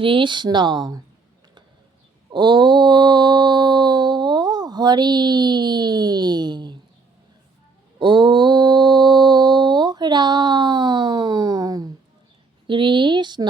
কৃষ্ণ। ও হরি। ও রাম। কৃষ্ণ।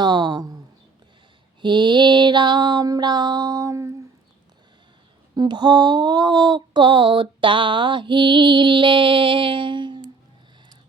হে রাম রাম। ভকতাহিলে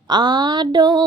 আদৰিয়ানিবা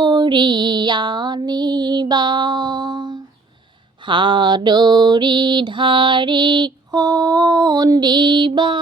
হাদৰি ধাৰি খন্দিবা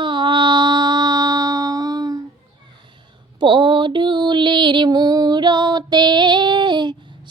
পদূলিৰ মূৰতে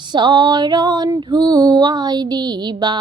চৰণ ধুৱাই দিবা।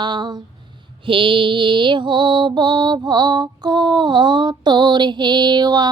সেয়ে হ'ব ভকতৰ সেৱা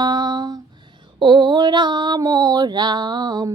ও ৰাম ৰাম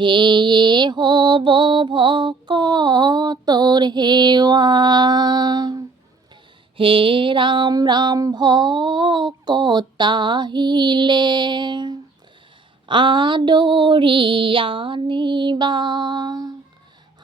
সেয়ে হ'ব ভকতৰ সেৱা হে ৰাম ৰাম ভকতাহিলে আদৰিয়ানিবা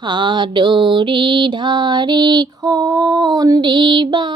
সাদৰি ধাৰি খন্দিবা।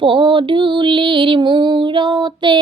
পদূলিৰ মূৰতে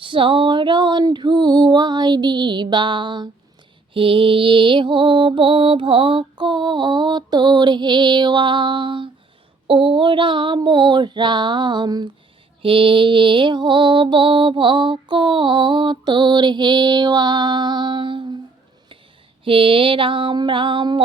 চৰণ ধুৱাই দিবা। সেয়ে হ'ব ভকতৰ সেৱা ও ৰাম ৰাম সেয়ে হ'ব ভকতৰ সেৱা হে ৰাম ৰাম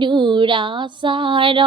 দুৰাচাৰ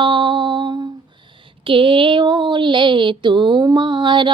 কেৱলে তোমাৰ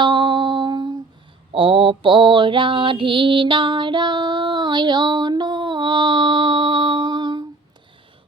অপৰাধী নাৰায়ণ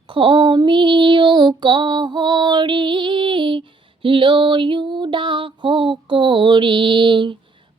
খমিও কহৰি লৈও দাস কৰি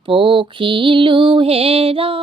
পখিলো হেৰা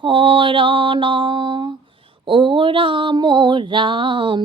শৰণ ও ৰাম ৰাম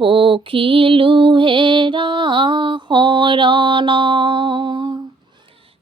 পখিলো হেৰা শৰণ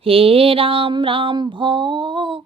হে ৰাম ৰাম ভকতাহিলে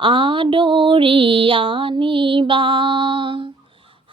আদৰিয়ানিবা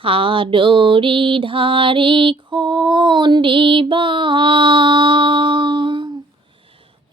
সাদৰি ধাৰি খন্দিবা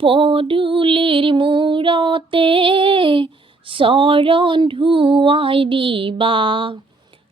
পদূলিৰ মূৰতে চৰণ ধুৱাই দিবা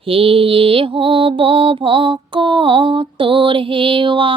সেয়ে হ'ব ভকতৰ সেৱা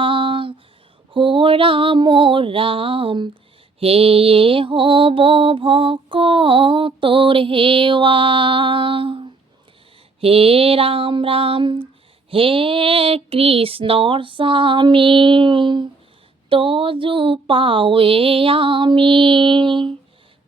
হো ৰাম ৰাম সেয়ে হ'ব ভকতৰ সেৱা হে ৰাম ৰাম হে কৃষ্ণৰ স্বামী, তজু পাৱে আমি।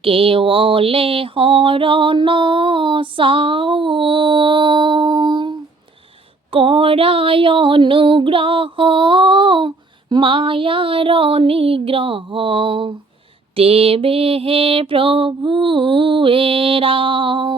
কেৱলে শৰণ চাওঁ অনুগ্ৰহ মায়াৰ নিগ্ৰহ তেবেহে প্ৰভু এৰাও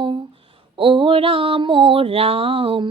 ও ৰাম ৰাম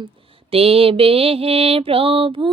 তেবেহে প্ৰভু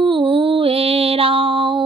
এৰাও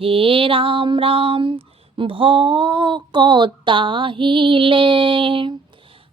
হে ৰাম ৰাম ভকতাহিলে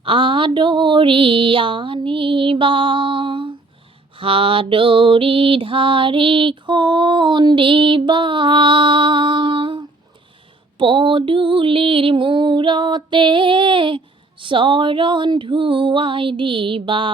আদৰিয়ানিবা সাদৰি ধাৰি খন্দিবা পদূলিৰ মূৰতে চৰণ ধুৱাই দিবা।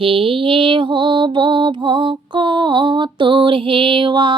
সেয়ে হ'ব ভকতৰ সেৱা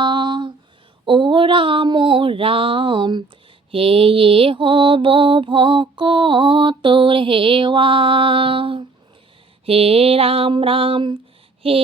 ও ৰাম ৰাম সেয়ে হ'ব ভকতৰ সেৱা হে ৰাম ৰাম হে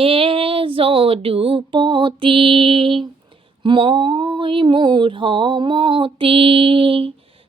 যদুপতি মই মূঢ়মতি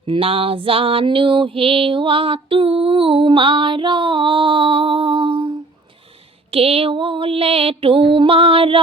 নাজানো সেৱা তোমাৰ। কেৱলে তোমাৰ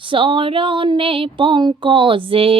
চৰণে পংকজে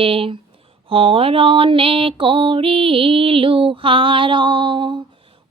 হৰণে কৰিলো সাৰ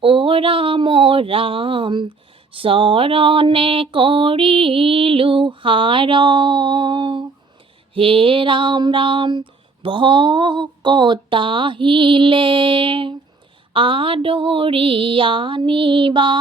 ও ৰাম ৰাম চৰণে কৰিলো সাৰ হে ৰাম ৰাম ভকতাহিলে আদৰি আনিবা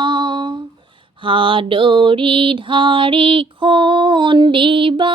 হাদৰি ধাৰি খন্দিবা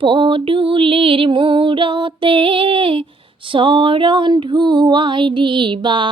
পদূলিৰ মূৰতে চৰণ ধুৱাই দিবা।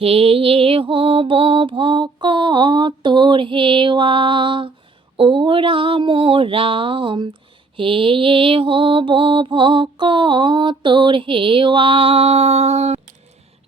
সেয়ে হ'ব ভকতৰ সেৱা অ ৰাম ৰাম সেয়ে হ'ব ভকতৰ সেৱা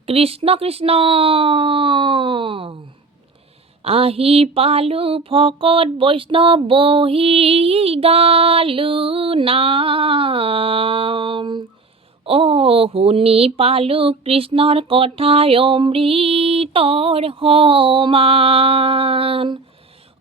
কৃষ্ণ কৃষ্ণ, আহি পালো ভকত বৈষ্ণৱ বহি গালো অ শুনি পালো কৃষ্ণৰ কথা অমৃতৰ সমান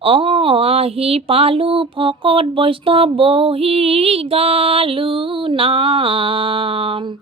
অ আহি পালো ভকত বৈষ্ণৱ বহি গালো নাম।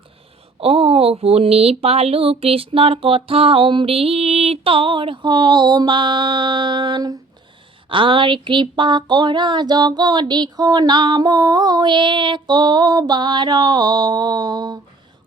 অ শুনি পালো কৃষ্ণৰ কথা অমৃতৰ সমান আর কৃপা কৰা জগদীশ নাম একবাৰ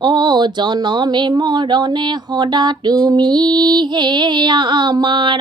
অ জনমে মৰণে সদা তুমি হে আমাৰ।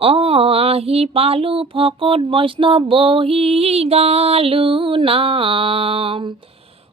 অ আহি পালো ভকত বৈষ্ণৱ বহি গালো নাম।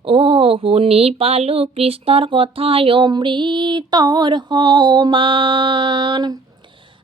অ শুনি পালো কৃষ্ণৰ কথাই অমৃতৰ সমান।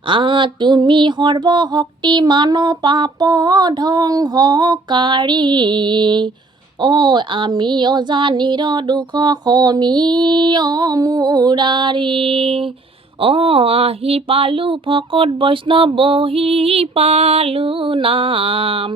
আ তুমি সৰ্বশক্তিমান পাপ ধ্বংসকাৰী। অ আমি অজানিৰ দুখ সমীয় মুৰাৰী অ আহি পালো ভকত বৈষ্ণৱ বহি পালো নাম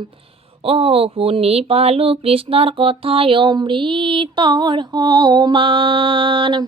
অ শুনি পালো কৃষ্ণৰ কথাই অমৃতৰ সমান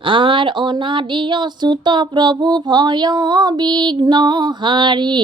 আৰ অনাদিয় সুত প্ৰভু ভয় বিঘ্ন হাৰি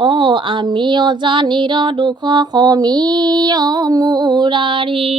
অ আমি অজানিৰ দুখ সমীয় মুৰাৰী।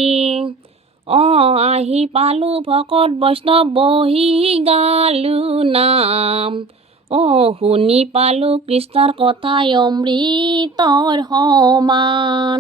অ আহি পালো ভকত বৈষ্ণৱ বহি গালো নাম। অ শুনি পালো কৃষ্ণৰ কথাই অমৃতৰ সমান।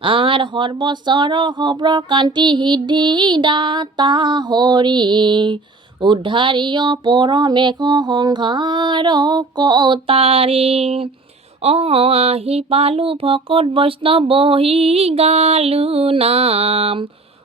আৰ সৰ্বস্বৰ হব্ৰ কান্তি হৃদি দাতা হৰি উদ্ধাৰিয় পৰমেঘ সংহাৰ কতাৰি অ আহি পালো ভকত বৈষ্ণৱ বহি গালো নাম।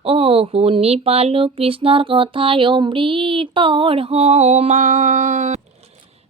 অ শুনি পালো কৃষ্ণৰ কথাই অমৃতৰ সমান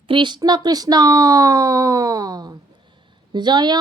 কৃষ্ণ কৃষ্ণ। জয়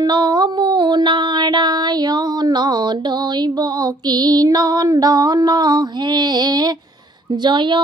নমো নাৰায়ণ দৈৱ কি নন্দন হে? জয়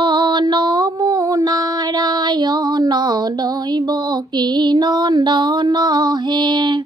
নমো নাৰায়ণ দৈৱ কি নন্দন হে।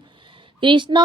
কৃষ্ণ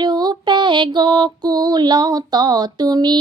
ৰূপে গকুলত তুমি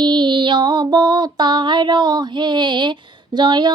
অৱতাৰ হে। জয়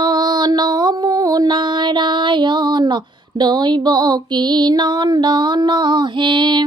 নমো নাৰায়ণ দৈৱ কি নন্দন হে।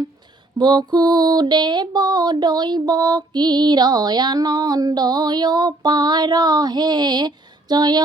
বসুদেৱ দৈৱ কিৰয়ানন্দয় পাৰ হে জয়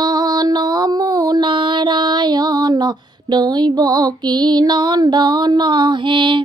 নমো নাৰায়ণ দৈৱ কি নন্দন হে।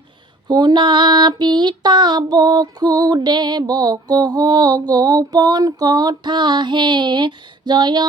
শুনা পিতা বসুদেৱ কহ গোপন কথা হে। জয়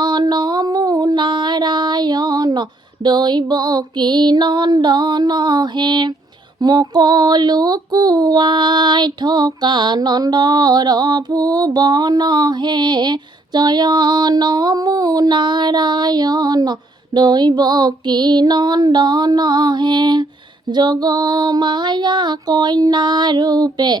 নমো নাৰায়ণ দৈৱ কি নন্দন হে। মকলো কোৱাই থকা নন্দৰ ভুৱন হে। জয় নমো নাৰায়ণ দৈৱ কি নন্দন হে। যোগমায়া কন্যা ৰূপে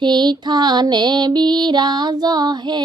সিথানে বিৰাজ হে।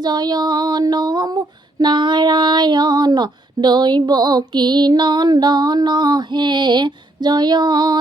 জয় নমো নাৰায়ণ দৈৱ কি নন্দন হে। জয়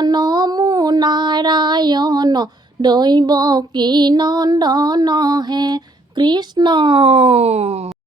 নমো নাৰায়ণ দৈৱ কি নন্দন হে কৃষ্ণ।